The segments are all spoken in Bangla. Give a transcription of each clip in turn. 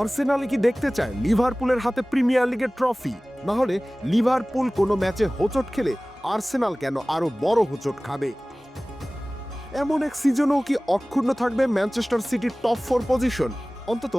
আর্সেনাল কি দেখতে চায় লিভারপুলের হাতে প্রিমিয়ার লিগের ট্রফি? না হলে লিভারপুল কোনো ম্যাচে হোঁচট খেলে আর্সেনাল কেন আরও বড় হোঁচট খাবে? এমন এক সিজনও কি অক্ষুণ্ণ থাকবে ম্যানচেস্টার সিটির টপ ফোর পজিশন? অন্তত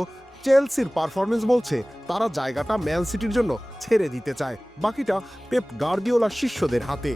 চেলসির পারফরমেন্স বলছে তারা জায়গাটা ম্যান সিটির জন্য ছেড়ে দিতে চায়। বাকিটা পেপ গার্দিওলা শিষ্যদের হাতে।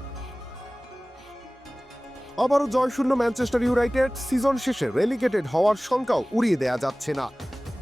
আবারও জয়শূন্য ম্যানচেস্টার ইউনাইটেড সিজন শেষে রেলিগেটেড হওয়ার শঙ্কাও উড়িয়ে দেয়া যাচ্ছে না।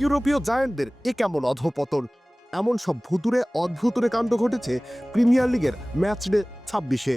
ইউরোপীয় জায়ান্টদের এ কেমন অধপতন? এমন সব ভুতুরে অদ্ভুতুরে কাণ্ড ঘটেছে প্রিমিয়ার লিগের ম্যাচ ডে ছাব্বিশে।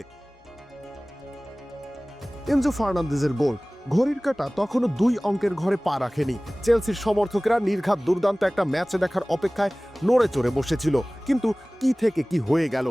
এনজো ফার্নান্দেজের গোল। ঘড়ির কাটা তখনও দুই অঙ্কের ঘরে পা রাখেনি। চেলসির সমর্থকেরা নির্ঘাত দুর্দান্ত একটা ম্যাচ দেখার অপেক্ষায় নড়ে চড়ে বসেছিল। কিন্তু কি থেকে কি হয়ে গেল?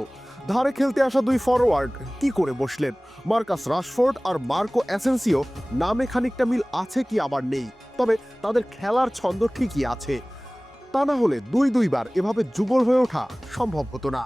ধারে খেলতে আসা দুই ফরওয়ার্ড কি করে বসলেন? মার্কাস রাশফোর্ড আর মার্কো অ্যাসেন্সিও নামে খানিকটা মিল আছে কি আবার নেই? তবে তাদের খেলার ছন্দ ঠিকই আছে। তা না হলে দুই দুইবার এভাবে যুগল হয়ে ওঠা সম্ভব হতো না।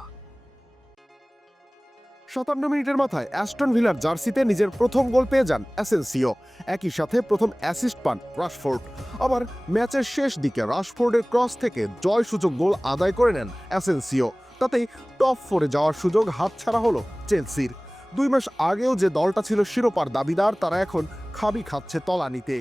সাতান্ন মিনিটের মাথায় অ্যাস্টন ভিলার জার্সিতে নিজের প্রথম গোল পেয়ে যান অ্যাসেন্সিও। একই সাথে প্রথম অ্যাসিস্ট পান রাশফোর্ড। আবার ম্যাচের শেষ দিকে রাশফোর্ডের ক্রস থেকে জয় সূচক গোল আদায় করে নেন অ্যাসেন্সিও। তাতেই টপ ফোরে যাওয়ার সুযোগ হাতছাড়া হলো চেলসির। দুই মাস আগেও যে দলটা ছিল শিরোপার দাবিদার, তারা এখন খাবি খাচ্ছে তলানিতে।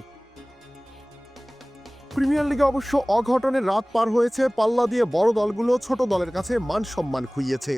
প্রিমিয়ার লিগে অবশ্য অঘটনের রাত পার হয়েছে, পাল্লা দিয়ে বড় দলগুলো ছোট দলের কাছে মান সম্মান খুইয়েছে।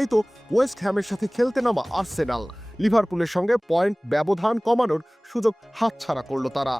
এই তো ওয়েস্ট হ্যামের সাথে খেলতে নামা আর্সেনাল। লিভারপুলের সঙ্গে পয়েন্ট ব্যবধান কমানোর সুযোগ হাতছাড়া করল তারা।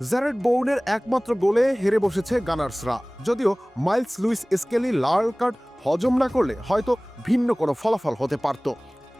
জ্যারেড বৌনের একমাত্র গোলে হেরে বসেছে গানার্সরা। যদিও মাইলস লুইস স্কেলি লাল কার্ড হজম না করলে হয়তো ভিন্ন কোনো ফলাফল হতে পারত।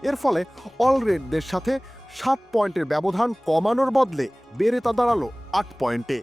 এর ফলে অলরেডদের সাথে সাত পয়েন্টের ব্যবধান কমানোর বদলে বেড়ে তা দাঁড়াল আট পয়েন্টে।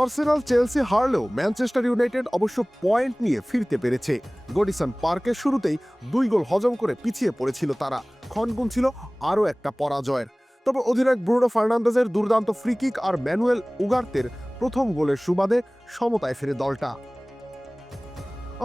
আর্সেনাল চেলসি হারলেও ম্যানচেস্টার ইউনাইটেড অবশ্য পয়েন্ট নিয়ে ফিরতে পেরেছে। গডিসন পার্কের শুরুতেই দুই গোল হজম করে পিছিয়ে পড়েছিল তারা। ক্ষণগুণ ছিল আরও একটা পরাজয়ের। তবে অধিনায়ক ব্রুনো ফার্নান্দেজের দুর্দান্ত ফ্রিকিক আর ম্যানুয়েল উগার্তের প্রথম গোলের সুবাদে সমতায় ফেরে দলটা।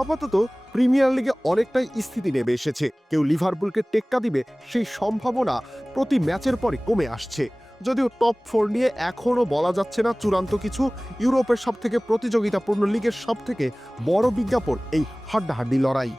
আপাতত প্রিমিয়ার লিগে অনেকটাই স্থিতি নেমে এসেছে। কেউ লিভারপুলকে টেক্কা দিবে সেই সম্ভাবনা প্রতি ম্যাচের পরে কমে আসছে। যদিও টপ ফোর নিয়ে এখনও বলা যাচ্ছে না চূড়ান্ত কিছু, ইউরোপের সব থেকে প্রতিযোগিতাপূর্ণ লিগের সব থেকে বড় বিজ্ঞাপন এই হাড্ডাহাড্ডি লড়াই।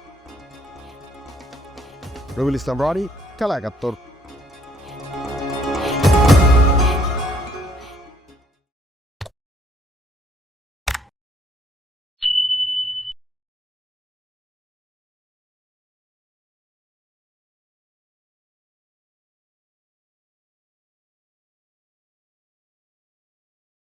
রবিল ইসলাম রানি, খেলা একাত্তর।